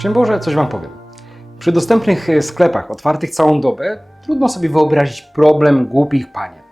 Szczęść Boże, coś Wam powiem. Przy dostępnych e, sklepach otwartych całą dobę trudno sobie wyobrazić problem głupich panien.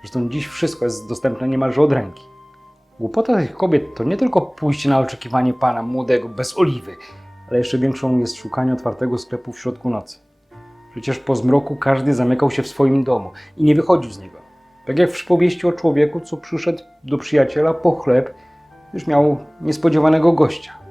Zresztą dziś wszystko jest dostępne niemalże od ręki. Głupota tych kobiet to nie tylko pójście na oczekiwanie pana młodego bez oliwy, ale jeszcze większą jest szukanie otwartego sklepu w środku nocy. Przecież po zmroku każdy zamykał się w swoim domu i nie wychodził z niego. Tak jak w przypowieści o człowieku, co przyszedł do przyjaciela po chleb, już miał niespodziewanego gościa.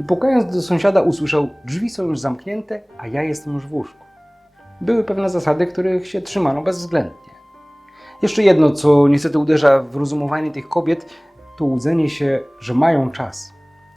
I pukając do sąsiada usłyszał, drzwi są już zamknięte, a ja jestem już w łóżku. Były pewne zasady, których się trzymano bezwzględnie. Jeszcze jedno, co niestety uderza w rozumowanie tych kobiet, to łudzenie się, że mają czas.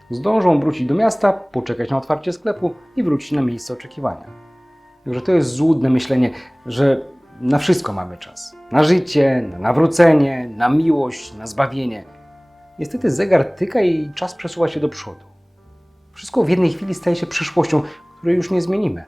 Zdążą wrócić do miasta, poczekać na otwarcie sklepu i wrócić na miejsce oczekiwania. Także to jest złudne myślenie, że na wszystko mamy czas. Na życie, na nawrócenie, na miłość, na zbawienie. Niestety zegar tyka i czas przesuwa się do przodu. Wszystko w jednej chwili staje się przyszłością, której już nie zmienimy.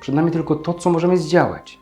Przed nami tylko to, co możemy zdziałać,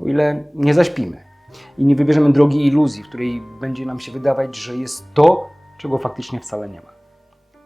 o ile nie zaśpimy i nie wybierzemy drogi iluzji, w której będzie nam się wydawać, że jest to, czego faktycznie wcale nie ma.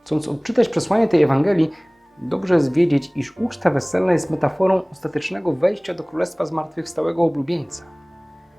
Chcąc odczytać przesłanie tej Ewangelii, dobrze jest wiedzieć, iż uczta weselna jest metaforą ostatecznego wejścia do Królestwa Zmartwychwstałego oblubieńca.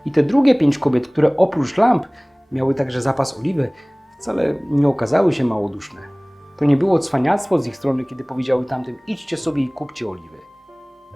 I te drugie pięć kobiet, które oprócz lamp miały także zapas oliwy, wcale nie okazały się małoduszne. To nie było cwaniactwo z ich strony, kiedy powiedziały tamtym: idźcie sobie i kupcie oliwy.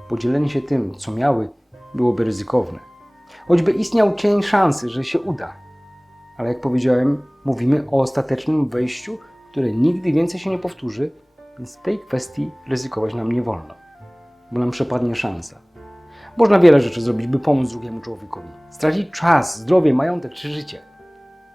Podzielenie się tym, co miały, byłoby ryzykowne. Choćby istniał cień szansy, że się uda. Ale jak powiedziałem, mówimy o ostatecznym wejściu, które nigdy więcej się nie powtórzy, więc w tej kwestii ryzykować nam nie wolno, bo nam przepadnie szansa. Można wiele rzeczy zrobić, by pomóc drugiemu człowiekowi. Stracić czas, zdrowie, majątek czy życie.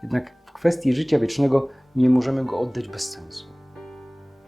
Jednak w kwestii życia wiecznego nie możemy go oddać bez sensu.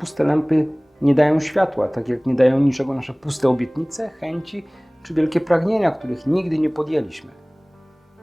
Puste lampy nie dają światła, tak jak nie dają niczego nasze puste obietnice, chęci czy wielkie pragnienia, których nigdy nie podjęliśmy.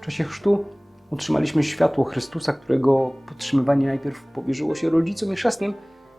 W czasie chrztu otrzymaliśmy światło Chrystusa, którego podtrzymywanie najpierw powierzyło się rodzicom i chrzestnym,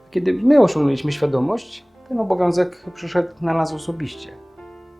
a kiedy my osiągnęliśmy świadomość, ten obowiązek przyszedł na nas osobiście.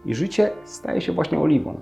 I życie staje się właśnie oliwą.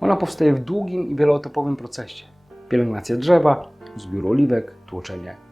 Ona powstaje w długim i wieloetapowym procesie. Pielęgnacja drzewa, zbiór oliwek, tłoczenie.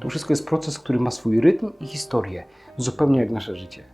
To wszystko jest proces, który ma swój rytm i historię, zupełnie jak nasze życie.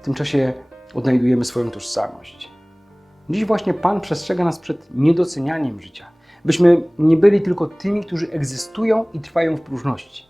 W tym czasie odnajdujemy swoją tożsamość. Dziś właśnie Pan przestrzega nas przed niedocenianiem życia, byśmy nie byli tylko tymi, którzy egzystują i trwają w próżności.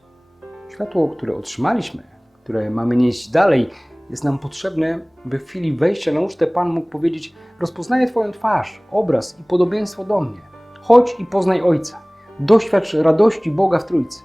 Światło, które otrzymaliśmy, które mamy nieść dalej, jest nam potrzebne, by w chwili wejścia na ucztę Pan mógł powiedzieć: Rozpoznaję Twoją twarz, obraz i podobieństwo do mnie. Chodź i poznaj Ojca. Doświadcz radości Boga w Trójcy.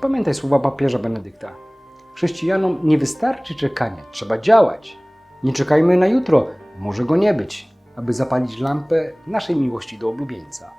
Pamiętaj słowa papieża Benedykta. Chrześcijanom nie wystarczy czekanie, trzeba działać. Nie czekajmy na jutro, może go nie być, aby zapalić lampę naszej miłości do oblubieńca.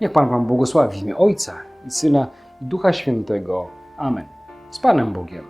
Niech Pan Wam błogosławi w imię Ojca i Syna i Ducha Świętego. Amen. Z Panem Bogiem.